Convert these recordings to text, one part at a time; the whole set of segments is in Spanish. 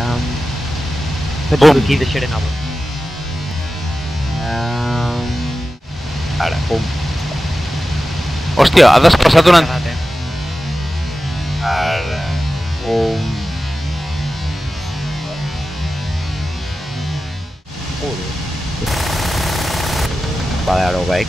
Um, Bum. aquí deixaré nova. Um, ara, pum. Hòstia, ha desplaçat una... Quedat, eh? Ara, pum. Joder. Vale, ara ho veig.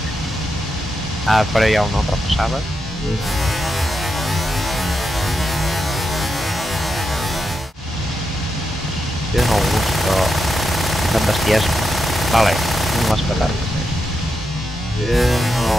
Ara faré ja una altra passada. Jo no gusto de bestiesa. Vale, no m'has petat. No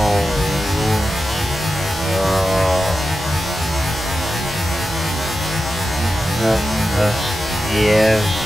gusto de bestiesa.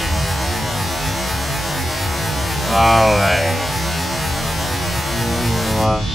Vale. No m'has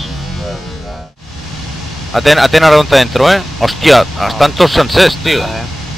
atent ara on entro, eh? Hòstia, estan tots sencers, tio.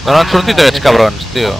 D'on han sortit aquests cabrons, tio?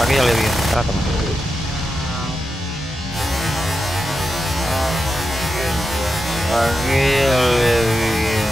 Pensava que havia entrat amb el Aquí ja li havia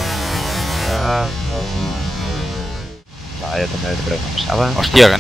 entrat Va, jo també crec que passava. Hòstia, que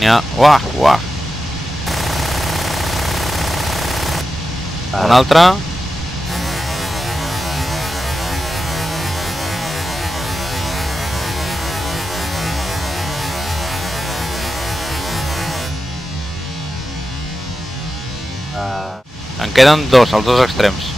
Uh, En queden dos, als dos extrems.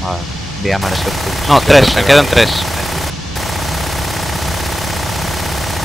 vale, aviam ara si el puc. No, tres, en queden tres.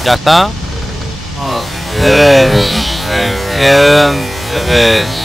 Ja està? Tres. En queden tres.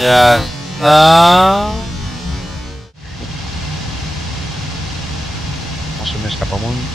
Ja està.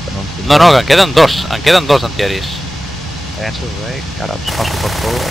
Que no. No, no, que en queden dos, en queden dos d'antiaris. Penso bé, que ara els passo per tot.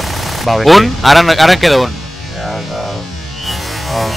Va bé, Un, ara, ara en queda un. Sí. Ara... Oh,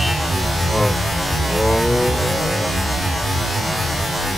oh, oh.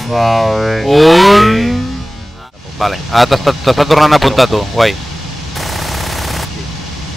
Va bé. Un... Vale, ara t'està t'està tornant a apuntar tu, guai.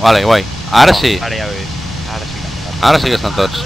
Vale, guai. Ara sí, Ara ja ve. Ara sí que ha passat. Ara sí que estan tots.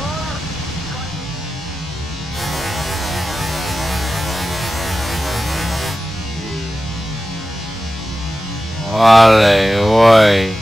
Vale, guai.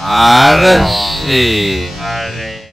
Ara sí. Vale.